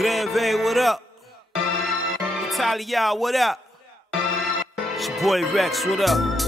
Granville, what up? Italia, what up? It's your boy Reks, what up?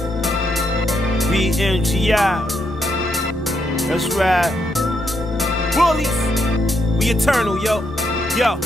BMGI, that's right. Bullies, we eternal, yo, yo.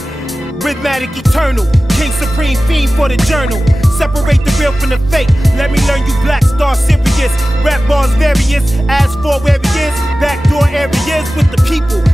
Rhythmatic eternal, King Supreme Fiend for the journal. Separate the real from the fake. Let me learn you black star serious. Rap bars various. As for where he is, backdoor areas with the people.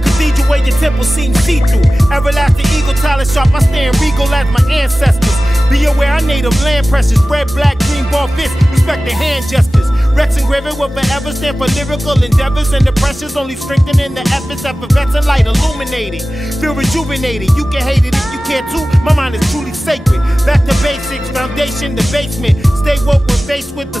Where your temple seems see through. Everlasting eagle, talent sharp. I stand regal as my ancestors. Be aware our native land precious. Red, black, green ball fist. Respect the hand gestures. Reks engraving will forever stand for lyrical endeavors and the pressures only strengthening the efforts effervescent light illuminating. Feel rejuvenated. You can hate it if you care too. My mind is truly sacred. Back to basics, foundation, the basement. Stay woke when faced with the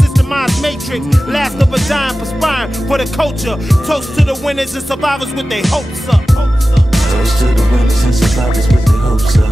systemized matrix. Last of a dime for spine for the culture. Toast to the winners and survivors with their. Hopes up. Toast to the winners and survivors with their hopes up.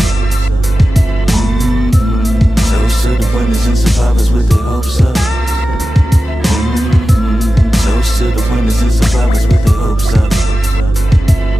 Winners and survivors with their hopes up.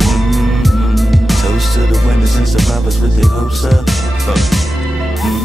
Mm-hmm. Toast to the winners and survivors with their hopes up.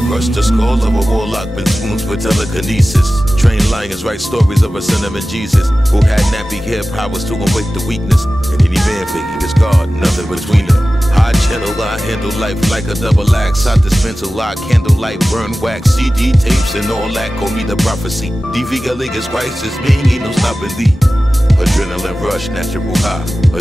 Crush the skull of a warlock, been spoons with telekinesis. Trained lions write stories of a son of cinnamon Jesus who had nappy hair powers to awake the weakness. And any man think he is God, nothing between them. High channel, I handle life like a double axe. I dispense a lot, candlelight, burn wax, CD tapes, and all that. Call me the prophecy. DV is Khryst is being, ain't no stopping thee. Adrenaline rush, natural high. A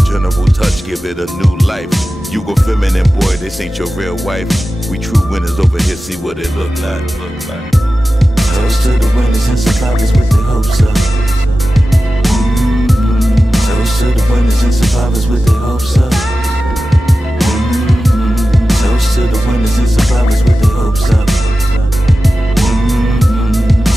general touch, give it a new life. You go feminine, boy, this ain't your real wife. We true winners over here, see what it look like. Toast to the winners and survivors with their hopes up.